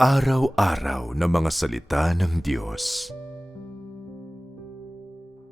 Araw-araw na mga salita ng Diyos.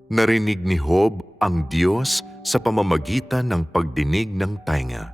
Narinig ni Job ang Diyos sa pamamagitan ng pagdinig ng tainga.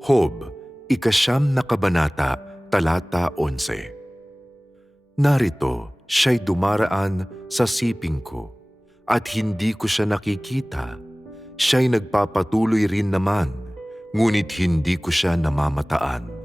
Job, ikasyam na kabanata, talata 11. Narito, siya'y dumaraan sa siping ko at hindi ko siya nakikita. Siya'y nagpapatuloy rin naman, ngunit hindi ko siya namamataan.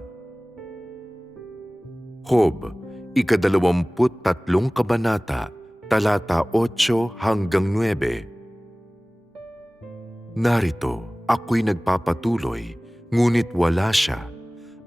Job, ikadalawamput tatlong kabanata, talata 8 hanggang 9. Narito, ako'y nagpapatuloy, ngunit wala siya,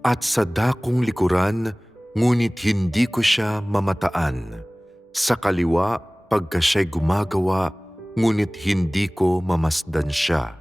at sa dakong likuran, ngunit hindi ko siya mamataan. Sa kaliwa, pagka siya'y gumagawa, ngunit hindi ko mamasdan siya.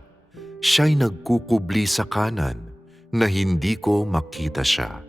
Siya'y nagkukubli sa kanan, na hindi ko makita siya.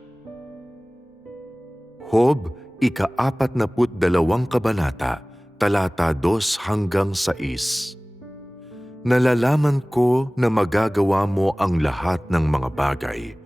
Hob, ika-apat na put dalawang kabanata, talata 2 hanggang 6. Nalalaman ko na magagawa mo ang lahat ng mga bagay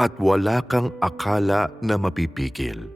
at wala kang akala na mapipigil.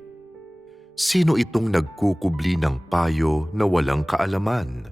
Sino itong nagkukubli ng payo na walang kaalaman?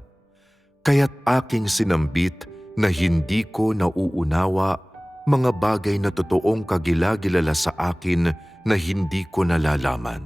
Kaya't aking sinambit na hindi ko nauunawa mga bagay na totoong kagilagilala sa akin na hindi ko nalalaman.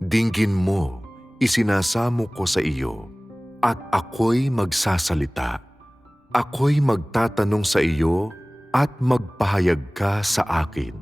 Dinggin mo, isinasamo ko sa iyo, at ako'y magsasalita. Ako'y magtatanong sa iyo at magpahayag ka sa akin.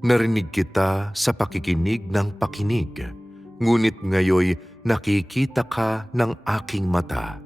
Narinig kita sa pakikinig ng pakinig, ngunit ngayoy nakikita ka ng aking mata.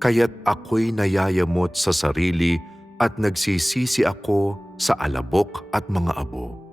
Kaya't ako'y nayayamot sa sarili at nagsisisi ako sa alabok at mga abo.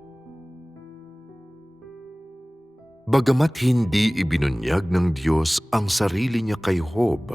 Bagamat hindi ibinunyag ng Diyos ang sarili niya kay Job,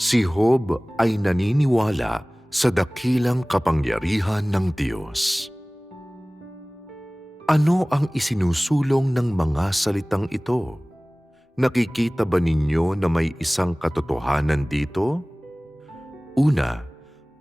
si Job ay naniniwala sa dakilang kapangyarihan ng Diyos. Ano ang isinusulong ng mga salitang ito? Nakikita ba ninyo na may isang katotohanan dito? Una,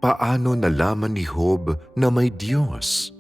paano nalaman ni Job na may Diyos?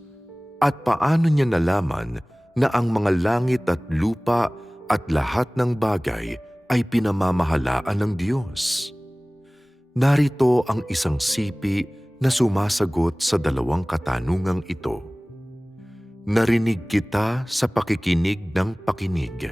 At paano niya nalaman na ang mga langit at lupa at lahat ng bagay ay pinamamahalaan ng Diyos. Narito ang isang sipi na sumasagot sa dalawang katanungang ito. Narinig kita sa pakikinig ng pakinig,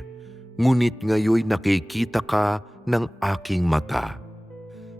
ngunit ngayoy nakikita ka ng aking mata.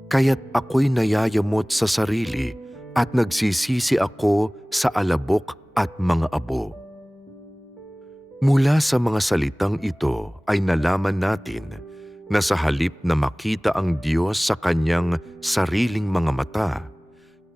Kaya't ako'y nayayamot sa sarili at nagsisisi ako sa alabok at mga abo. Mula sa mga salitang ito ay nalaman natin na sa halip na makita ang Diyos sa kanyang sariling mga mata,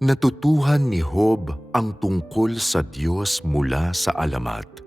natutuhan ni Job ang tungkol sa Diyos mula sa alamat.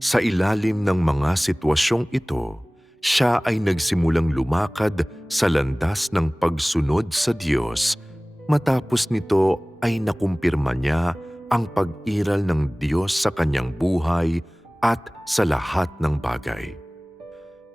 Sa ilalim ng mga sitwasyong ito, siya ay nagsimulang lumakad sa landas ng pagsunod sa Diyos. Matapos nito ay nakumpirma niya ang pag-iral ng Diyos sa kanyang buhay at sa lahat ng bagay.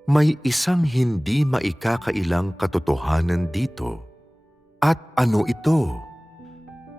May isang hindi maikakailang katotohanan dito. At ano ito?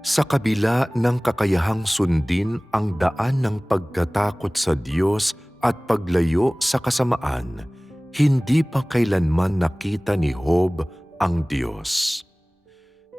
Sa kabila ng kakayahang sundin ang daan ng pagkatakot sa Diyos at paglayo sa kasamaan, hindi pa kailanman nakita ni Job ang Diyos.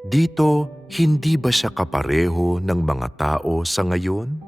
Dito, hindi ba siya kapareho ng mga tao sa ngayon?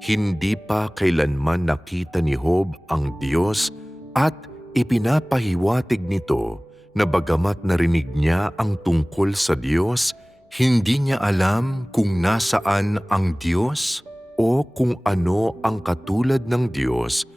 Hindi pa kailanman nakita ni Job ang Diyos at ipinapahiwatig nito na bagamat narinig niya ang tungkol sa Diyos, hindi niya alam kung nasaan ang Diyos o kung ano ang katulad ng Diyos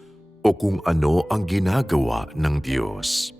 o kung ano ang ginagawa ng Diyos.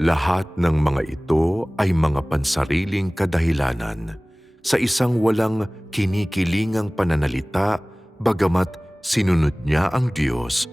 Lahat ng mga ito ay mga pansariling kadahilanan sa isang walang kinikilingang pananalita bagamat sinunod niya ang Diyos,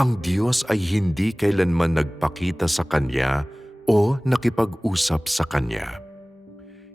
ang Diyos ay hindi kailanman nagpakita sa kanya o nakipag-usap sa kanya.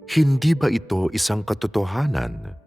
Hindi ba ito isang katotohanan?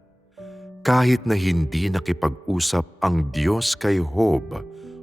Kahit na hindi nakipag-usap ang Diyos kay Job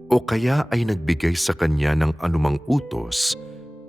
o kaya ay nagbigay sa kanya ng anumang utos,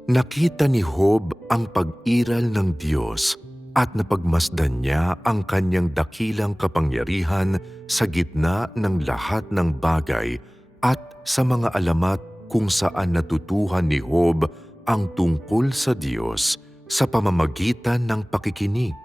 nakita ni Job ang pag-iral ng Diyos at napagmasdan niya ang kanyang dakilang kapangyarihan sa gitna ng lahat ng bagay at sa mga alamat kung saan natutuhan ni Job ang tungkol sa Diyos sa pamamagitan ng pakikinig.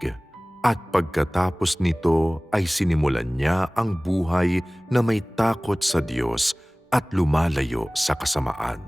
At pagkatapos nito ay sinimulan niya ang buhay na may takot sa Diyos at lumalayo sa kasamaan.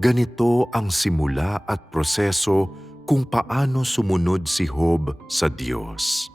Ganito ang simula at proseso kung paano sumunod si Job sa Diyos.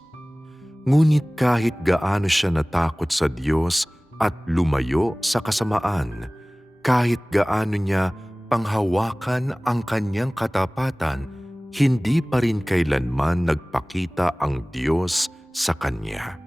Ngunit kahit gaano siya natakot sa Diyos at lumayo sa kasamaan, kahit gaano niya panghawakan ang kanyang katapatan, hindi pa rin kailanman nagpakita ang Diyos sa kanya.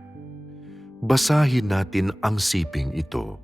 Basahin natin ang siping ito.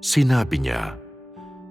Sinabi niya,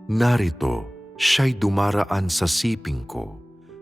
Narito, siya'y dumaraan sa siping ko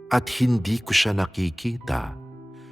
at hindi ko siya nakikita.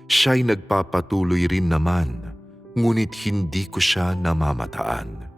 Siya'y nagpapatuloy rin naman, ngunit hindi ko siya namamataan.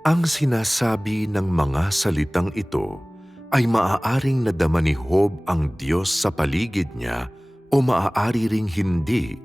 Ang sinasabi ng mga salitang ito ay maaaring nadama ni Job ang Diyos sa paligid niya o maaari ring hindi,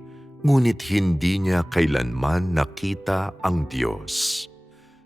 ngunit hindi niya kailanman nakita ang Diyos.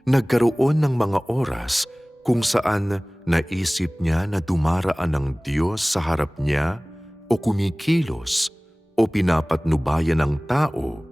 Nagkaroon ng mga oras kung saan naisip niya na dumaraan ng Diyos sa harap niya o kumikilos o pinapatnubayan ng tao,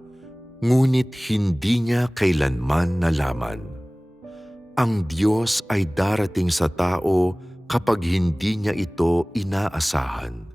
ngunit hindi niya kailanman nalaman. Ang Diyos ay darating sa tao kapag hindi niya ito inaasahan.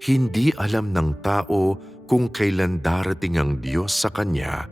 Hindi alam ng tao kung kailan darating ang Diyos sa kanya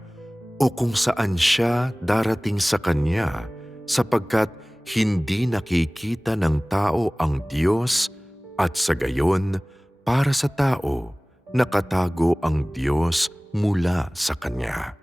o kung saan siya darating sa kanya sapagkat hindi nakikita ng tao ang Diyos at sa gayon para sa tao nakatago ang Diyos mula sa kanya.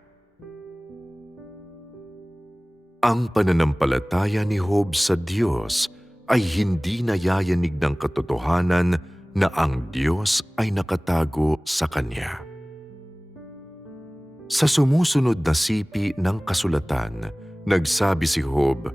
Ang pananampalataya ni Job sa Diyos ay hindi nayayanig ng katotohanan na ang Diyos ay nakatago sa Kanya. Sa sumusunod na sipi ng kasulatan, nagsabi si Job,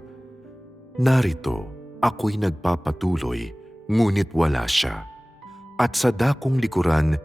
Narito, ako'y nagpapatuloy, ngunit wala siya. At sa dakong likuran,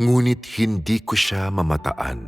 ngunit hindi ko siya mamataan.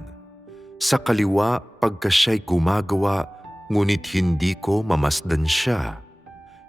Sa kaliwa, pagka siya'y gumagawa, ngunit hindi ko mamasdan siya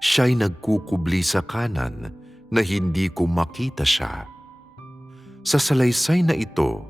siya'y nagkukubli sa kanan na hindi ko makita siya. Sa salaysay na ito,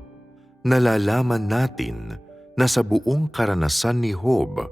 nalalaman natin na sa buong karanasan ni Job,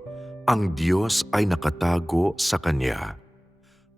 ang Diyos ay nakatago sa kanya.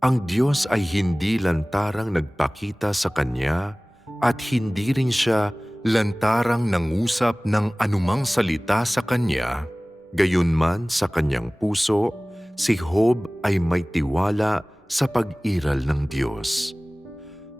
Ang Diyos ay hindi lantarang nagpakita sa kanya at hindi rin siya lantarang nangusap ng anumang salita sa kanya, gayunman sa kanyang puso si Job ay may tiwala sa pag-iral ng Diyos.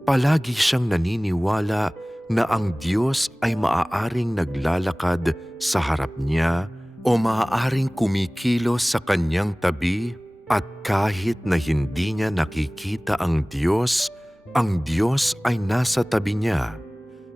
Palagi siyang naniniwala na ang Diyos ay maaaring naglalakad sa harap niya o maaaring kumikilos sa kanyang tabi at kahit na hindi niya nakikita ang Diyos, ang Diyos ay nasa tabi niya.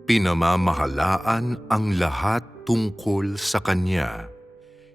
Pinamamahalaan ang lahat tungkol sa Kanya.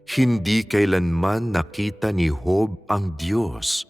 Hindi kailanman nakita ni Job ang Diyos,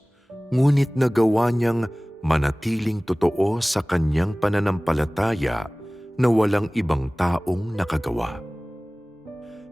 ngunit nagawa niyang manatiling totoo sa kanyang pananampalataya na walang ibang taong nakagawa.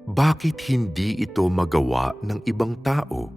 Bakit hindi ito magawa ng ibang tao?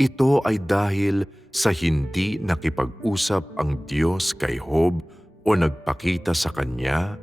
Ito ay dahil sa hindi nakipag-usap ang Diyos kay Job o nagpakita sa kanya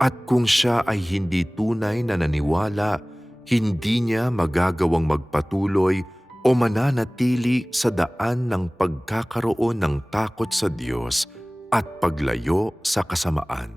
at kung siya ay hindi tunay na naniwala hindi niya magagawang magpatuloy o mananatili sa daan ng pagkakaroon ng takot sa Diyos at paglayo sa kasamaan.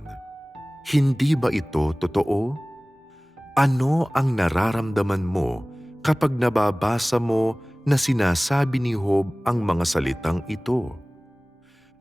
Hindi ba ito totoo? Ano ang nararamdaman mo kapag nababasa mo na sinasabi ni Job ang mga salitang ito?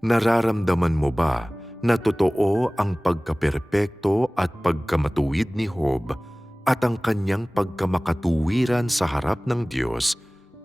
Nararamdaman mo ba na totoo ang pagkaperpekto at pagkamatuwid ni Job at ang kanyang pagkamakatuwiran sa harap ng Diyos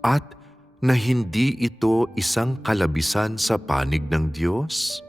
at na hindi ito isang kalabisan sa panig ng Diyos?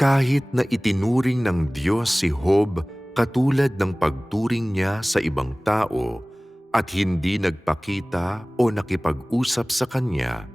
Kahit na itinuring ng Diyos si Job katulad ng pagturing niya sa ibang tao at hindi nagpakita o nakipag-usap sa kanya,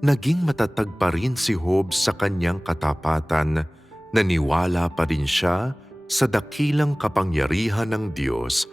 naging matatag pa rin si Job sa kanyang katapatan, naniwala pa rin siya sa dakilang kapangyarihan ng Diyos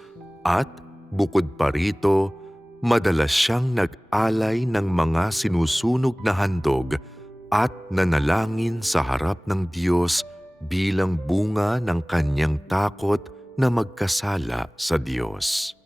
at bukod pa rito, madalas siyang nag-alay ng mga sinusunog na handog at nanalangin sa harap ng Diyos bilang bunga ng kanyang takot na magkasala sa Diyos.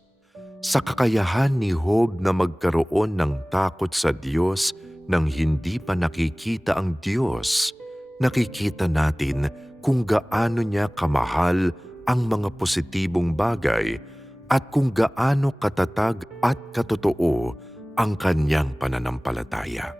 Sa kakayahan ni Job na magkaroon ng takot sa Diyos nang hindi pa nakikita ang Diyos, nakikita natin kung gaano niya kamahal ang mga positibong bagay at kung gaano katatag at katotoo ang kanyang pananampalataya.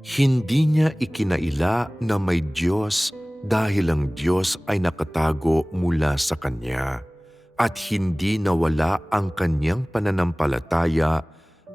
Hindi niya ikinaila na may Diyos dahil ang Diyos ay nakatago mula sa Kanya at hindi nawala ang kanyang pananampalataya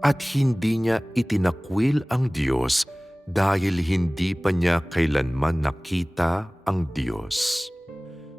at hindi niya itinakwil ang Diyos dahil hindi pa niya kailanman nakita ang Diyos.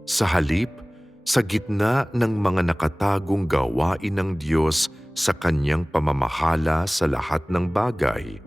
Sa halip, sa gitna ng mga nakatagong gawain ng Diyos sa kanyang pamamahala sa lahat ng bagay,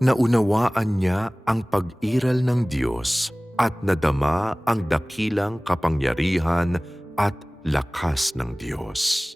naunawaan niya ang pag-iral ng Diyos at nadama ang dakilang kapangyarihan at lakas ng Diyos.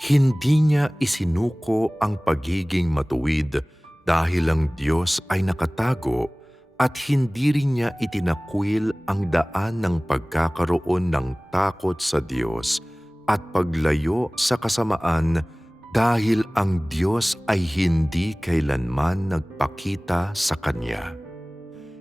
Hindi niya isinuko ang pagiging matuwid dahil ang Diyos ay nakatago at hindi rin niya itinakwil ang daan ng pagkakaroon ng takot sa Diyos at paglayo sa kasamaan dahil ang Diyos ay hindi kailanman nagpakita sa Kanya.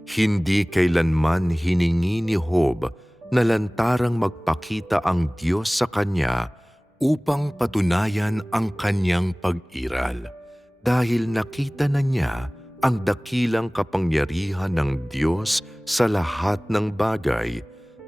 Hindi kailanman hiningi ni Job na lantarang magpakita ang Diyos sa Kanya upang patunayan ang Kanyang pag-iral dahil nakita na niya ang dakilang kapangyarihan ng Diyos sa lahat ng bagay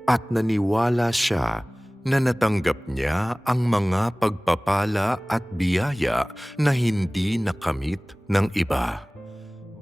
at naniwala siya na natanggap niya ang mga pagpapala at biyaya na hindi nakamit ng iba.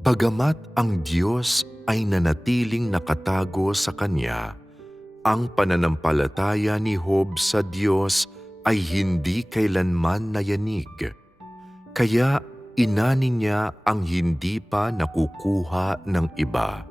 Bagamat ang Diyos ay nanatiling nakatago sa Kanya, ang pananampalataya ni Job sa Diyos ay hindi kailanman nayanig. Kaya inani niya ang hindi pa nakukuha ng iba,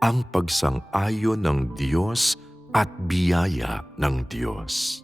ang pagsang-ayon ng Diyos at biyaya ng Diyos.